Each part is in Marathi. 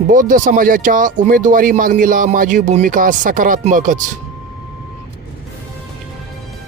बौद्ध समाजाच्या उमेदवारी मागणीला माझी भूमिका सकारात्मकच.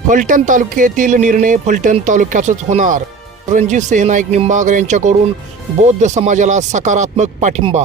फलटण तालुक्यातील निर्णय फलटण तालुक्याचाच होणार. रणजित सिंह नाईक निंबाळकर यांच्याकडून बौद्ध समाजाला सकारात्मक पाठिंबा.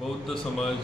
बौद्ध समाज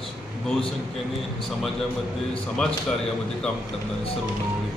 बहुसंख्येने समाजामध्ये समाजकार्यामध्ये काम करणारे सर्व मंडळी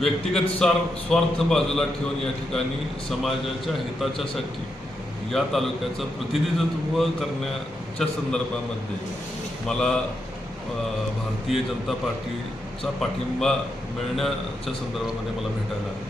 व्यक्तिगत स्वार्थ बाजूला ठेवून या ठिकाणी समाजाच्या हिताच्यासाठी या तालुक्याचं प्रतिनिधित्व करण्याच्या संदर्भामध्ये मला भारतीय जनता पार्टीचा पाठिंबा मिळण्याच्या संदर्भामध्ये मला भेटायला आले.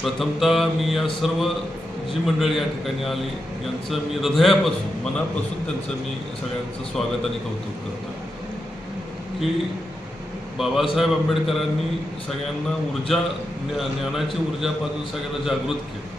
प्रथमतः मी या सर्व जी मंडळी या ठिकाणी आली यांचं मी हृदयापासून मनापासून त्यांचं मी सगळ्यांचं स्वागत आणि कौतुक करतो. की बाबासाहेब आंबेडकरांनी सगळ्यांना ऊर्जा ज्ञानाची ऊर्जापासून सगळ्यांना जागृत केलं.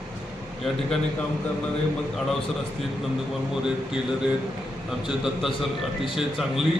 या ठिकाणी काम करणारे मग आडावसर असतील नंदकुमार मोरे टेलर आहेत. आमचे दत्ता सर अतिशय चांगली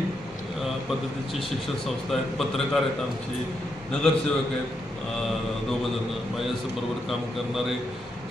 पद्धतीची शिक्षण संस्था आहेत. पत्रकार आहेत आमचे नगरसेवक आहेत अ, दोघंजण. माझ्याबरोबर काम करणारे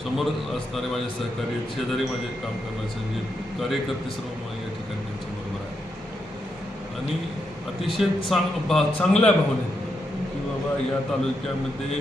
समोर असणारे माझे सहकारी आहेत. शेजारी माझे काम करणारे संगीत कार्यकर्ते सर्व या ठिकाणी त्यांच्याबरोबर आहेत. आणि अतिशय चांग भा चांगल्या भावनेत की बाबा या तालुक्यामध्ये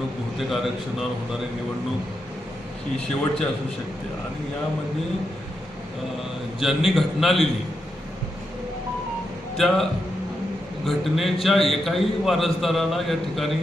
निवडणूक बहुतेक आरक्षणावर होणारी निवडणूक ही शेवटची असू शकते. आणि यामध्ये ज्यांनी घटना लिहिली त्या घटनेच्या एकाही वारसदाराला या ठिकाणी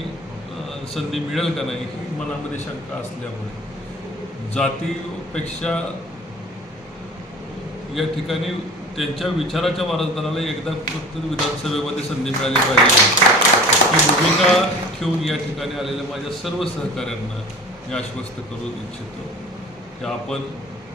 संधी मिळेल का नाही ही मनामध्ये शंका असल्यामुळे. जातीपेक्षा या ठिकाणी त्यांच्या विचाराच्या वारसदाराला एकदा फक्त विधानसभेमध्ये संधी मिळाली पाहिजे. ही भूमिका ठेवून या ठिकाणी आलेल्या माझ्या सर्व सहकाऱ्यांना मी आश्वस्त करू इच्छितो की आपण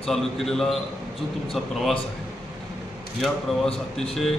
चालू केलेला जो तुमचा प्रवास आहे या प्रवास अतिशय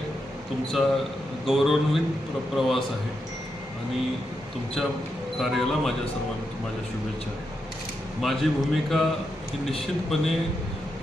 तुमचा गौरवान्वित प्र प्रवास आहे आणि तुमच्या कार्याला माझ्या सर्वांना माझ्या शुभेच्छा. माझी भूमिका ही निश्चितपणे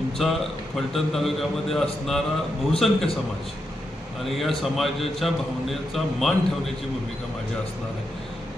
तुमचा फलटण तालुक्यामध्ये असणारा बहुसंख्य समाज आणि या समाजाच्या भावनेचा मान ठेवण्याची भूमिका माझी असणार आहे.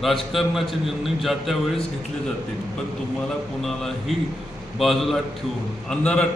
राजकारणाचे निर्णय ज्या त्या वेळेस घेतले जातील पण तुम्हाला कोणालाही बाजूला ठेवून अंधारात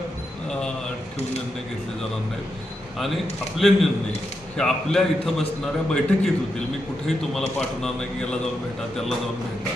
ठेवून निर्णय घेतले जाणार नाहीत. आणि आपले निर्णय हे आपल्या इथं बसणाऱ्या बैठकीत होतील. मी कुठेही तुम्हाला पाठवणार नाही की याला जाऊन भेटा त्याला जाऊन भेटा.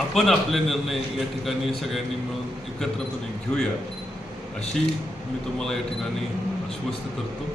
आपण आपले निर्णय या ठिकाणी सगळ्यांनी मिळून एकत्रपणे घेऊया अशी मी तुम्हाला या ठिकाणी आश्वस्त करतो.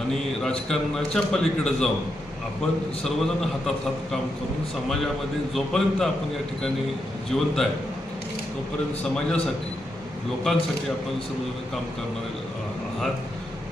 आणि राजकारणाच्या पलीकडे जाऊन आपण सर्वजण हातात हात काम करून समाजामध्ये जोपर्यंत आपण या ठिकाणी जिवंत आहे तोपर्यंत समाजासाठी लोकांसाठी आपण सर्वजण काम करणारे आहात.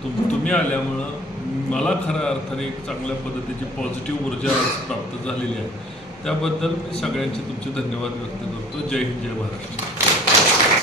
तुम तुम्ही आल्यामुळं मला खऱ्या अर्थाने एक चांगल्या पद्धतीची पॉझिटिव्ह ऊर्जा प्राप्त झालेली आहे. त्याबद्दल मी सगळ्यांचे तुमचे धन्यवाद व्यक्त करतो. जय हिंद जय महाराष्ट्र.